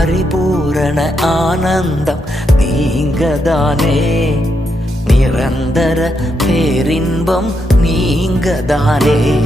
பரிபூரண ஆனந்தம் நீங்கதானே. நிரந்தர பேரின்பம் நீங்கதானே.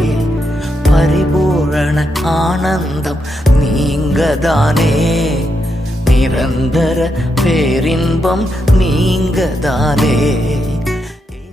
பரிபூரண ஆனந்தம் நீங்கதானே. நிரந்தர பேரின்பம் நீங்கதானே.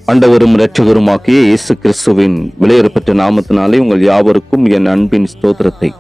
ஆண்டவரும் இரட்சகருமாக்கிய இயேசு கிறிஸ்துவின் விலையேறப்பட்ட நாமத்தினாலே உங்கள் யாவருக்கும் என் அன்பின் ஸ்தோத்திரத்தை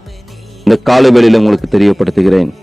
இந்த காலவேளையில் உங்களுக்கு தெரியப்படுத்துகிறேன்.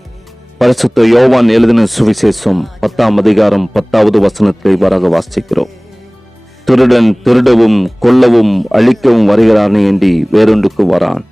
பரிசுத்த யோவான் எழுதின சுவிசேஷம் பத்தாம் அதிகாரம் பத்தாவது வசனத்தை வராக வாசிக்கிறோம். திருடன் திருடவும் கொல்லவும் அழிக்கவும் வருகிறானே என்று வேறொன்றுக்கு வரான்.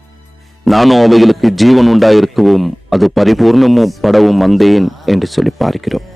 நானும் அவைகளுக்கு ஜீவன் உண்டாயிருக்கவும் அது பரிபூர்ணமும் படவும் வந்தேன் என்று சொல்லி பார்க்கிறோம்.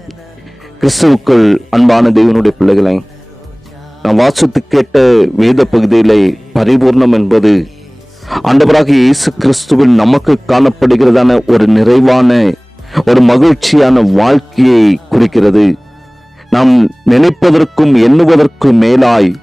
கிறிஸ்துவுக்குள் அன்பான தேவனுடைய பிள்ளைகளை நாம் வாசித்து கேட்ட வேத பகுதியிலே பரிபூர்ணம் என்பது ஆண்டவராக இயேசு கிறிஸ்துவில் நமக்கு காணப்படுகிறதான ஒரு நிறைவான ஒரு மகிழ்ச்சியான வாழ்க்கையை குறிக்கிறது. நாம் நினைப்பதற்கும் எண்ணுவதற்கும் மேலாய்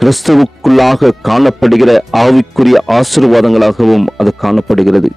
கிறிஸ்துவுக்குள்ளாக காணப்படுகிற ஆவிக்குரிய ஆசீர்வாதங்களாகவும் அது காணப்படுகிறது.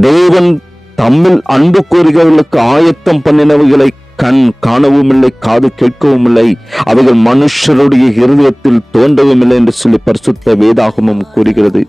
தேவன் தம்மில் அன்பு கூறுகிறவர்களுக்கு ஆயத்தம் பண்ணினவைகளை கண் காணவும் இல்லை காது கேட்கவும் இல்லை அவைகள் மனுஷருடைய இருதயத்தில் தோன்றவும் இல்லை என்று சொல்லி பரிசுத்த வேதாகமும் கூறுகிறது.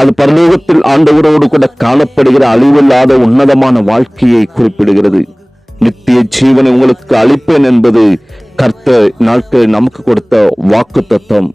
அது பரலோகத்தில் ஆண்டவரோடு கூட காணப்படுகிற அழிவில்லாத உன்னதமான வாழ்க்கையை குறிப்பிடுகிறது. நித்திய ஜீவனை உங்களுக்கு அளிப்பேன் என்பது கர்த்த நாட்கள் நமக்கு கொடுத்த வாக்கு தத்துவம்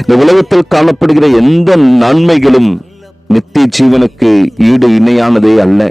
இந்த உலகத்தில் காணப்படுகிற எந்த நன்மைகளும் நித்திய ஜீவனுக்கு ஈடு இணையானதே அல்ல.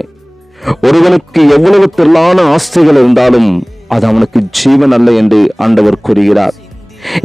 ஒருவனுக்கு எவ்வளவு திரளான ஆஸ்திகள் இருந்தாலும் அது அவனுக்கு ஜீவன் அல்ல என்று ஆண்டவர் கூறுகிறார்.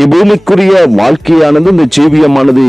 இப்பூமிக்குரிய வாழ்க்கையானது இந்த ஜீவியமானது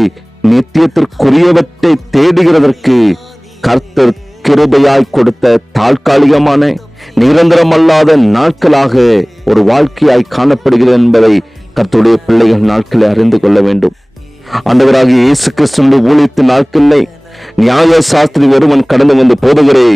நித்தியத்திற்குரியவற்றை தேடுகிறதற்கு கர்த்தர் கிருபையாய் கொடுத்த தற்காலிகமான நிரந்தரமல்லாத நாட்களாக ஒரு வாழ்க்கையாய் காணப்படுகிறது என்பதை கர்த்தருடைய பிள்ளைகள் நாட்களை அறிந்து கொள்ள வேண்டும். அந்தவராக இயேசு கிறிஸ்துடைய ஊழித்து நாட்களை நியாய சாஸ்திரி ஒருவன் கடந்து வந்து போதுகிறே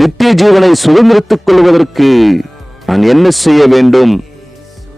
நித்திய ஜீவனை சுதந்திரத்துக் கொள்வதற்கு நான் என்ன செய்ய வேண்டும்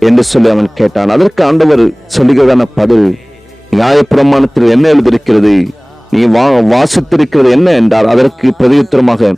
என்று சொல்லி அவன் கேட்டான். அதற்கு ஆண்டவர் சொல்லுகிறதான பதில் நியாயப்பிரமாணத்தில் என்ன எழுதியிருக்கிறது? நீ வா வாசித்திருக்கிறது என்ன என்றார். அதற்கு பிரதியுத்தரமாக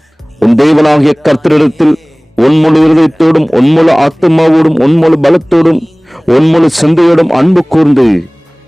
உன் தேவனாகிய கர்த்தரிடத்தில் உன் முழு இருதயத்தோடும் உன் முழு ஆத்மாவோடும் உன் முழு பலத்தோடும் உன் முழு சிந்தையோடும் அன்பு கூர்ந்து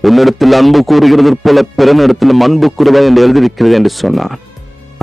உன்னிடத்தில் அன்பு கூறுகிறது போல பிறனிடத்திலும் அன்பு கூறுவாய் என்று எழுதியிருக்கிறது என்று சொன்னான்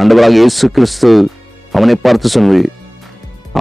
ஆண்டவராக இயேசு கிறிஸ்து அவனை பார்த்து சொன்னது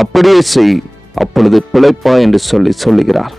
அப்படியே செய் அப்பொழுது பிழைப்பா என்று சொல்லி சொல்லுகிறார்.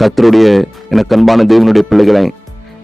கத்தருடைய எனக்கு அன்பான தேவனுடைய பிள்ளைகளை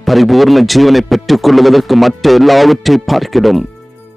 பரிபூர்ண ஜீவனை பெற்றுக் கொள்வதற்கு மற்ற எல்லாவற்றை பார்க்கிறோம்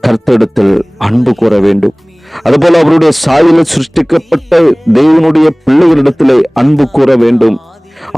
கர்த்தடத்தில் அன்பு கூற வேண்டும். அதுபோல அவருடைய சாயல சிருஷ்டிக்கப்பட்ட தேவனுடைய பிள்ளைகளிடத்திலே அன்பு கூற வேண்டும்.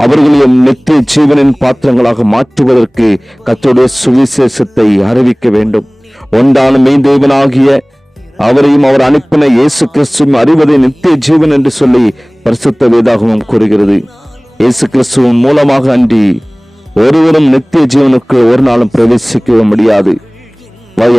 அவர்களையும் நித்திய ஜீவனின் பாத்திரங்களாக மாற்றுவதற்கு கத்தோடைய சுவிசேஷத்தை அறிவிக்க வேண்டும். ஒன்றான மெய்தேவனாகிய அவரையும் அவர் அனுப்பின இயேசு கிறிஸ்துவும் அறிவதை நித்திய ஜீவன் என்று சொல்லி பரிசுத்த வேதாகவும் கூறுகிறது. இயேசு கிறிஸ்துவின் மூலமாக அன்றி ஒருவரும் நித்திய ஜீவனுக்கு ஒரு நாளும் பிரவேசிக்க முடியாது.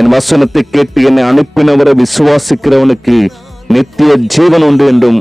என் வசனத்தை கேட்டு என்னை அனுப்பினவரை விசுவாசிக்கிறவனுக்கு நித்திய ஜீவன் உண்டு என்றும்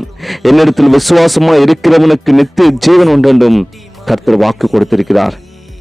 என்னிடத்தில் விசுவாசமா இருக்கிறவனுக்கு நித்திய ஜீவன் உண்டு என்றும் கர்த்தர் வாக்கு கொடுத்திருக்கிறார்.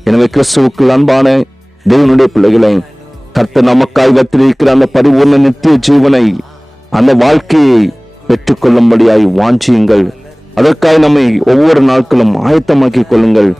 எனவே கிறிஸ்துவுக்குள் அன்பான தேவனுடைய பிள்ளைகளை கர்த்தர் நமக்காய் வைத்திருக்கிற அந்த பரிபூர்ண நித்திய ஜீவனை அந்த வாழ்க்கையை பெற்றுக்கொள்ளும்படியாய் வாஞ்சியுங்கள். அதற்காக நம்மை ஒவ்வொரு நாட்களும் ஆயத்தமாக்கிக் கொள்ளுங்கள்.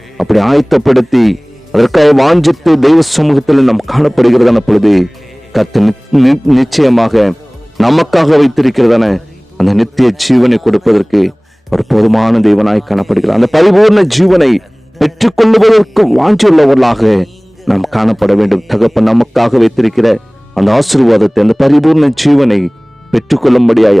அப்படி ஆயத்தப்படுத்தி அதற்காக வாஞ்சித்து தெய்வ சமூகத்தில் நாம் காணப்படுகிறதான பொழுது கத்து நி- நிச்சயமாக நமக்காக வைத்திருக்கிறதான அந்த நித்திய ஜீவனை கொடுப்பதற்கு ஒரு போதுமான தெய்வனாய் காணப்படுகிறார். அந்த பரிபூர்ண ஜீவனை பெற்றுக்கொள்ளுவதற்கு வாஞ்சியுள்ளவர்களாக நாம் காணப்பட வேண்டும். தகப்பன் நமக்காக வைத்திருக்கிற அந்த ஆசீர்வாதத்தை அந்த பரிபூர்ண ஜீவனை பெற்றுக்கொள்ளும்படியாய்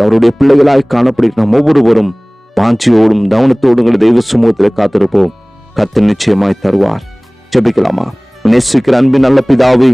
அவருடைய பிள்ளைகளாய் காணப்படுகிற நாம் ஒவ்வொருவரும் வாஞ்சியோடும் கவனத்தோடும் தெய்வ சமூகத்தில் காத்திருப்போம். கர்த்தர் நிச்சயமாய் தருவார். ஜெபிக்கலாமா? நேசிக்கிற அன்பு நல்ல பிதாவே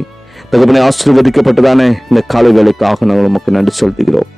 தகப்பனை ஆசீர்வதிக்கப்பட்டதான இந்த காலை வேலைக்காக நாங்கள் உமக்கு நன்றி செலுத்துகிறோம்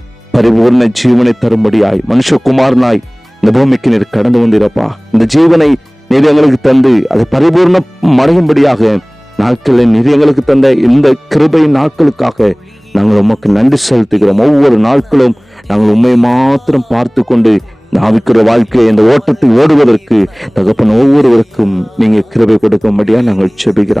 பரிபூர்ண ஜீவனை தரும்படியாய் மனுஷகுமாரனாய் இந்த பூமிக்கு நீர் கடந்து வந்திருப்பா. இந்த ஜீவனை நீர் எங்களுக்கு தந்து அதை பரிபூர்ணம் மடையும்படியாக நாட்களில் நீர் எங்களுக்கு தந்த இந்த கிருபை நாட்களுக்காக நாங்கள் உமக்கு நன்றி செலுத்துகிறோம். ஒவ்வொரு நாட்களும் நாங்கள் உண்மை மாத்திரம் பார்த்து கொண்டு நாவிக்கிற வாழ்க்கையை இந்த ஓட்டத்தை ஓடுவதற்கு தகப்பன் ஒவ்வொருவருக்கும் நீங்க கிருபை கொடுக்கும்படியா நாங்கள் செபிக்கிற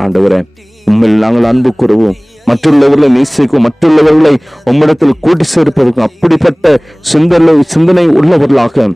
ஆண்டவரே. உண்மையில் நாங்கள் அன்பு கூறுவோம். மற்றுள்ளவர்களை நேசிக்கும் மற்றுள்ளவர்களை உம்மிடத்தில் கூட்டி சேர்ப்பதற்கும் அப்படிப்பட்ட சிந்தனை சிந்தனை உள்ளவர்களாக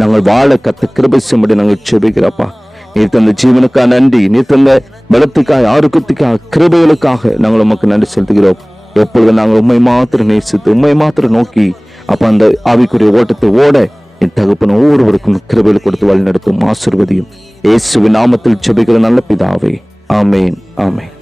நாங்கள் வாழ கத்த கிருபை செய்யும்படி நாங்கள் செபிக்கிறப்பா நீ தந்த ஜீவனுக்காக நன்றி. நீ தந்த பலத்துக்காக ஆரோக்கியத்துக்காக கிருபைகளுக்காக நாங்கள் உமக்கு நன்றி செலுத்துகிறோம். எப்பொழுது நாங்கள் உண்மை மாத்திரம் நேசித்து உண்மை மாத்திரம் நோக்கி அப்ப அந்த ஆவிக்குரிய ஓட்டத்தை ஓட என் தகப்பன் ஒவ்வொருவருக்கும் கிருபையில் கொடுத்து வழி நடத்தும் ஆசிர்வதியும். இயேசுவின் நாமத்தில் செபிக்கிற நல்ல பிதாவே. ஆமேன் ஆமேன்.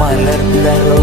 மலர்ந்தரோ.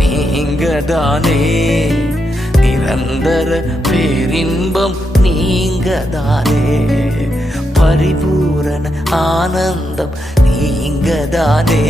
நீங்கதானே? நிரந்தர பேரின்பம் நீங்கதானே? பரிபூரண ஆனந்தம் நீங்கதானே?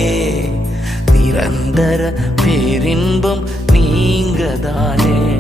நிரந்தர பேரின்பம் நீங்கதானே?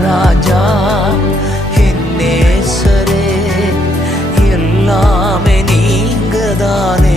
ராஜா என்னேசரே எல்லாமே நீங்கதானே?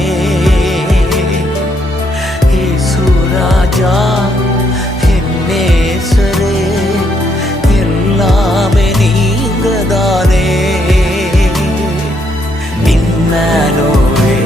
மேலோவே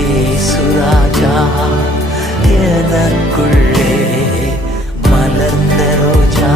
ஏசுராஜா எனக்குள்ளே மலர்ந்த ரோஜா.